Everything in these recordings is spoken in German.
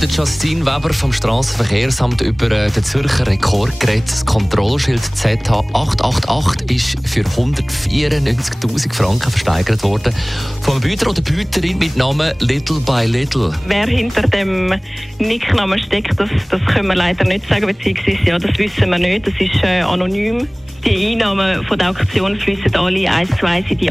der Justine Weber vom Strassenverkehrsamt über äh, den Zürcher Rekord geredet. Das Kontrollschild ZH888 ist für 194.000 Franken versteigert worden. Vom Büter oder Büterin mit Namen Little by Little. Wer hinter dem Nicknamen steckt, das, das können wir leider nicht sagen, beziehungsweise ja, das wissen wir nicht. Das ist äh, anonym. Die Einnahmen von der Auktion fließen alle eins zu eins in die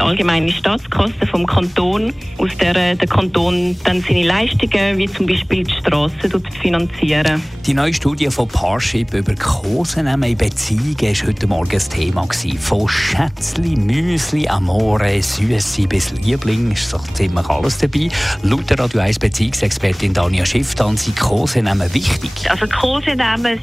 allgemeine Staatskasse vom Kanton, aus der äh, der Kanton dann seine Leistungen, wie zum Beispiel die Strassen, finanzieren. Die neue Studie von Parship über Kosenamen in Beziehungen war heute Morgen das Thema. Gewesen. Von Schätzli, Müsli, Amore, Süße bis Liebling ist so ziemlich alles dabei. Laut der Radio 1 Beziehungsexpertin Dania Schiff dann sind Kosenamen wichtig. Also Kosenamen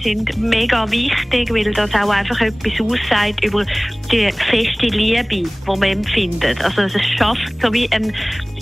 sind mega wichtig, weil das auch einfach etwas aussagt über die feste Liebe, die man empfindet. Also es schafft so wie ein,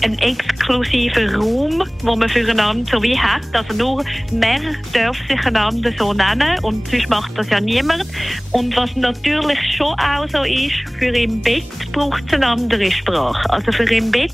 einen exklusiven Raum, wo man füreinander so wie hat. Also nur mehr darf sich einander so nennen und sonst macht das ja niemand. Und was natürlich schon auch so ist, für im Bett braucht es eine andere Sprache. Also für im Bett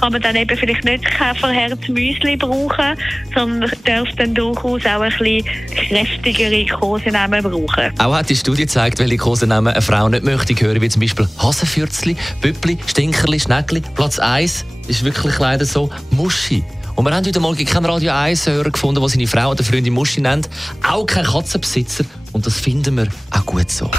kann man dann eben vielleicht nicht Käferherz Müsli brauchen, sondern darf dann durchaus auch ein bisschen kräftigere Kosenamen brauchen. Auch hat die Studie gezeigt, welche Kosenamen eine Frau nicht möchte hören, wie zum Beispiel Hasenfürzli, Büppli, Stinkerli, Schneckli. Platz 1 ist wirklich leider so Muschi. Und wir haben heute Morgen keinen Radio 1 Hörer gefunden, der seine Frau oder Freundin Muschi nennt. Auch kein Katzenbesitzer. Und das finden wir auch gut so.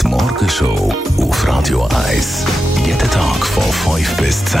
Die Morgenshow auf Radio 1. Jeden Tag von 5 bis 10.